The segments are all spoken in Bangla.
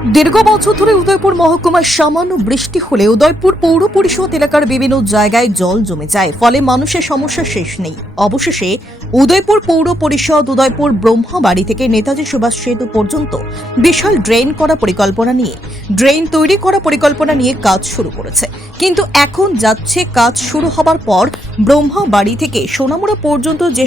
দীর্ঘ বছর ধরে উদয়পুর মহকুমায় সামান্য বৃষ্টি হলে উদয়পুর পৌর পরিষদ এলাকার বিভিন্ন জায়গায় জল জমে যায়। ফলে মানুষের সমস্যা শেষ নেই। অবশেষে উদয়পুর পৌর পরিষদ উদয়পুর ব্রহ্মাবাড়ি থেকে নেতাজি সুভাষ সেতু পর্যন্ত বিশাল ড্রেন করা পরিকল্পনা নিয়ে, ড্রেন তৈরি করা পরিকল্পনা নিয়ে কাজ শুরু করেছে। কিন্তু এখন যাচ্ছে কাজ শুরু হবার পর ব্রহ্মাবাড়ি থেকে সোনামুড়া পর্যন্ত যে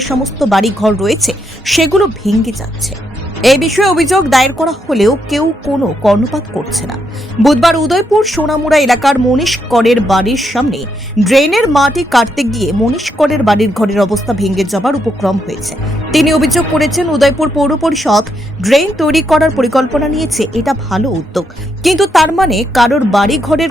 সমস্ত বাড়িঘর রয়েছে, সেগুলো ভেঙে যাচ্ছে। এই বিষয়ে অভিযোগ দায়ের করা হলেও কেউ কোনো কর্ণপাত করছে না। বুধবার উদয়পুর সোনামুড়া এলাকার মনীষ করের বাড়ির সামনে ড্রেনের মাটি কাটতে গিয়ে মনীষ করের বাড়ির ঘরের অবস্থা ভেঙে যাবার উপক্রম হয়েছে। তিনি অভিযোগ করেছেন, উদয়পুর পৌর পরিষদ ড্রেন তৈরি করার পরিকল্পনা নিয়েছে, এটা ভালো উদ্যোগ। কিন্তু তার মানে কারোর বাড়ি ঘরের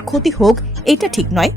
ক্ষতি হোক, এটা ঠিক নয়।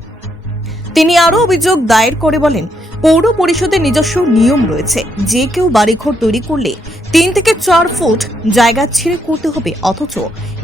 তিনি আরও অভিযোগ দায়ের করে বলেন পৌর পরিষদের নিজস্ব নিয়ম রয়েছে। যে কেউ বাড়িঘর তৈরি করলে তিন থেকে চার ফুট জায়গা ছেড়ে করতে হবে, অথচ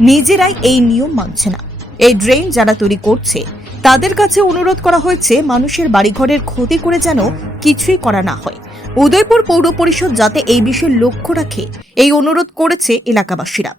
নিজেরাই এই নিয়ম মানছে না। এই ড্রেন যারা তৈরি করছে, তাদের কাছে অনুরোধ করা হয়েছে মানুষের বাড়িঘরের ক্ষতি করে যেন কিছুই করা না হয়। উদয়পুর পৌর পরিষদ যাতে এই বিষয়ে লক্ষ্য রাখে, এই অনুরোধ করেছে এলাকাবাসীরা।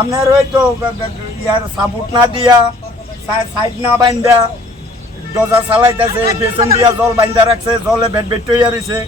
আপনার ওই তো ইয়ার সাপোর্ট না দিয়া সাইড না বাইন্দা দরজা চালাইতেছে পেছন দিয়া জল বাইন্দা রাখছে জলে বেড বেড তৈরি রয়েছে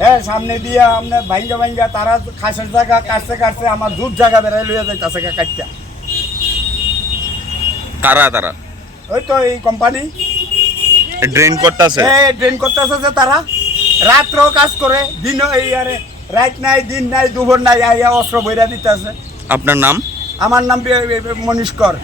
হ্যাঁ সামনে দিয়া আপনার ভাঙ্গা ভাঙ্গা তারা খাসের জায়গা কাটছে কাটছে আমার দুধ জায়গা বেড়াই লইয়া যাইতেছে কাটটা কারা তারা ওই তো এই কোম্পানি ড্রেন করতেছে? এই ড্রেন করতেছে যে তারা। রাত্র কাজ করে দিন এই আরে রাত নাই দিন নাই দুপুর নাই আইয়া অস্ত্র বইরা দিতেছে। আপনার নাম? আমার নাম মনীষ কর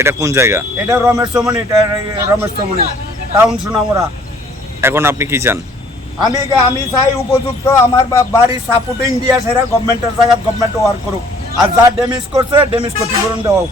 এটা কোন জায়গা? এটা রমেশ চমনি এটা রমেশ চমনি টাউন সোনামুরা। এখন আপনি কি চান? আমি আমি চাই উপযুক্ত আমার বাড়ির সাপোর্টিং দিয়া সেরা গভর্নমেন্টের জায়গায় গভর্নমেন্ট ওয়ার্ক করুক। আর যা ড্যামেজ করছে ড্যামেজ ক্ষতিপূরণ দেওয়া।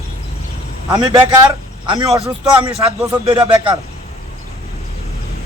আমি বেকার আমি অসুস্থ আমি সাত বছর ধরে বেকার।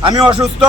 আমি অসুস্থ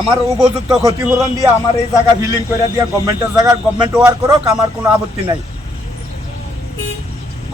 আমার উপযুক্ত ক্ষতিপূরণ দিয়ে আমার এই জায়গা ফিলিং করে দিয়ে গভর্নমেন্টের জায়গায় গভর্নমেন্ট ওয়ার্ক করুক আমার কোনো আপত্তি নাই।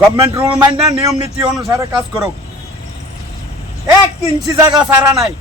গভর্নমেন্ট রুল মাইনা, নিয়ম নীতি অনুসারে কাজ করুক। এক ইঞ্চি জায়গা সারা নাই।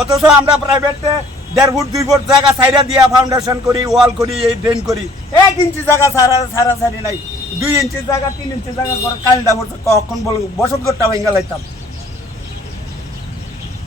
অথচ আমরা প্রাইভেটে দেড় ফুট, দুই ফুট জায়গা সাইরা দিয়া ফাউন্ডেশন করি ওয়াল করি, এই ড্রেন করি। এক ইঞ্চি জায়গা সারা সারা সারি নাই। দুই ইঞ্চি জায়গা, তিন ইঞ্চি জায়গা করে কালটা পড়ছে, কখন বল বসত ঘরটা ভেঙে লাইতাম।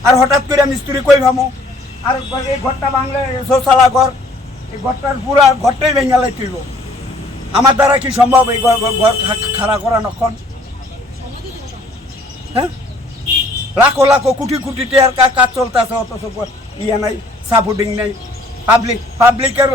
আর হঠাৎ করে মিস্ত্রি কই ভামো? আর এই ঘরটা ভাঙলে শৌচালা ঘর, এই ঘরটার পুরা ঘরটাই ভেঙে লাইতেইব আমার দ্বারা কি সম্ভব এই ঘর খাড়া করা নখন? হ্যাঁ? লাখো লাখো কোটি কোটি টিয়ার কাজ চলতেছে, অথচ ইয়ে নাই সাপোর্টিং নেই। পাবলিক পাবলিকের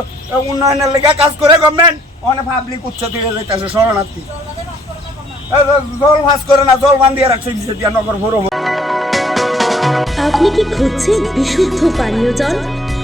উন্নয়নের লেগে কাজ করে গভর্নমেন্ট অনেক পাবলিক উচ্চত হয়ে যাইতেছে, শরণার্থী। জল ভাস করে না, জল বান্ধিয়ে রাখছে নিচে দিয়া নগর ভরো আপনি কি খুঁজছেন বিশুদ্ধ পানীয় জল?